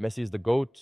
Messi is the GOAT,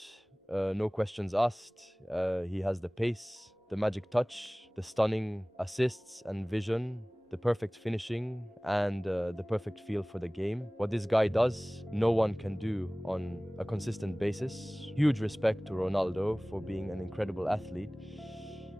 uh, no questions asked. Uh, he has the pace, the magic touch, the stunning assists and vision, the perfect finishing, and uh, the perfect feel for the game. What this guy does, no one can do on a consistent basis. Huge respect to Ronaldo for being an incredible athlete.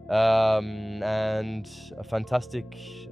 Um, and a fantastic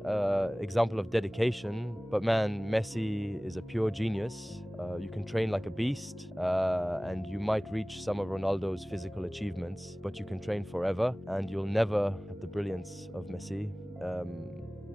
uh, example of dedication. But man, Messi is a pure genius. Uh, you can train like a beast, uh, and you might reach some of Ronaldo's physical achievements, but you can train forever, and you'll never have the brilliance of Messi. Um,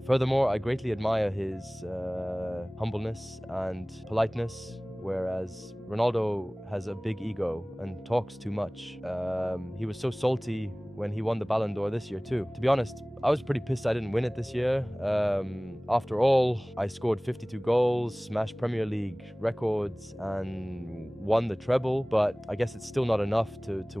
furthermore, I greatly admire his uh, humbleness and politeness whereas Ronaldo has a big ego and talks too much. Um, he was so salty when he won the Ballon d'Or this year too. To be honest, I was pretty pissed I didn't win it this year. Um, after all, I scored 52 goals, smashed Premier League records, and won the treble. But I guess it's still not enough to, to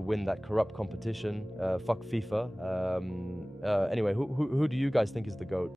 win that corrupt competition. Uh, fuck FIFA. Um, uh, anyway, who, who, who do you guys think is the GOAT?